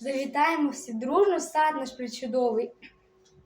Завітаємо всі дружно, сад наш причудовий.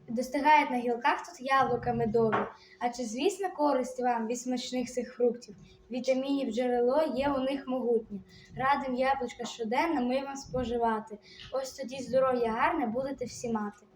Достигають на гілках тут яблука медові. А чи звісно користь вам від смачних цих фруктів? Вітамінів джерело є у них могутнє. Радим яблучка щоденно ми вам споживати. Ось тоді здоров'я гарне будете всі мати.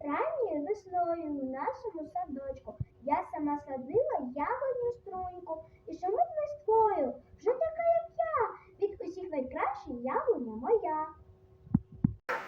Ранньою весною у нашому садочку я сама садила ягодну струньку і шумить листвою, вже моя.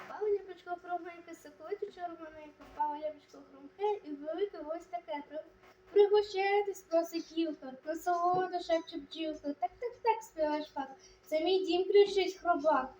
Пава ліпочко хроменьке, соколику червоненько, пава ліпочко хрумке і велике ось таке. При- Пригощайтесь, просить гілка, насолода шепче бджілка. Так, так, так, співає шпак. Це мій дім кричить хробак.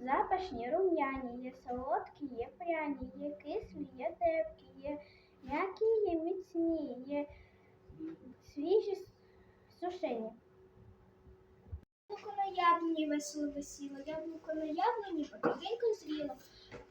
Запашні рум'яні, є солодкі, є пряні, є кислі, є терпкі, є м'які, є міцні, є свіжі сушені. На весело висіло, яблуко на яблуні потихеньку зріло.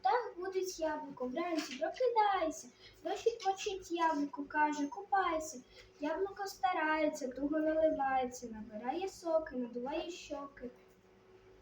Так буде яблуко, вранці прокидайся, дощ точить яблуко, каже, купайся. Яблуко старається, туго наливається, набирає соки, надуває щоки.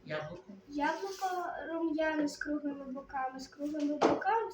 Яблуко. Яблуко рум'яне з круглими боками, з круглими боками,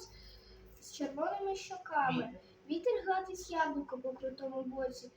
з червоними щоками. Вітер гладить яблуко по крутому боці.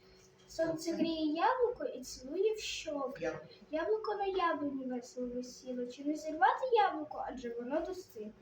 Сонце гріє яблуко і цілує в щоки. Яблуко. Яблуко на яблуні весело висіло. Чи не зірвати яблуко, адже воно достигло.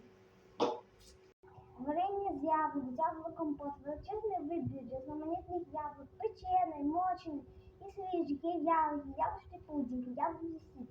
Варення з яблук, з яблуком пот, величезний вибір, різноманітних яблук, печений, мочений і свіжі, є ягоди, яблучні пудінки, яблучний сік,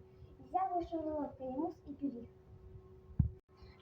яблучного володка, і і пиріг.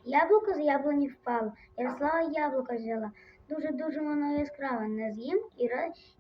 Яблуко з яблуні впало, Ярослава яблуко взяла. Дуже-дуже воно яскраве, не з'їм і,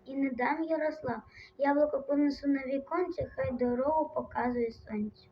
і не дам Ярослав. Яблуко понесу на віконці, хай дорогу показує сонцю.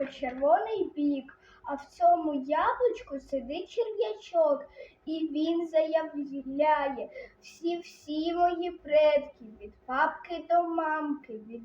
Яблучко червоний бік, а в цьому яблучку сидить черв'ячок, і він заявляє всі-всі мої предки, від папки до мамки, від,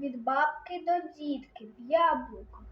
від бабки до дітки, в яблуко,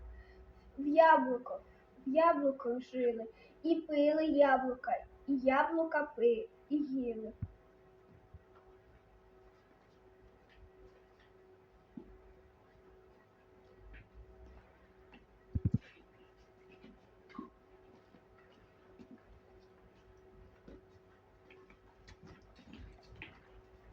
в яблуко, в яблуко жили, і пили яблука, і яблука пи, і їли.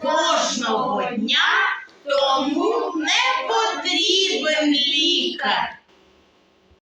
кожного дня, тому не потрібен лікар.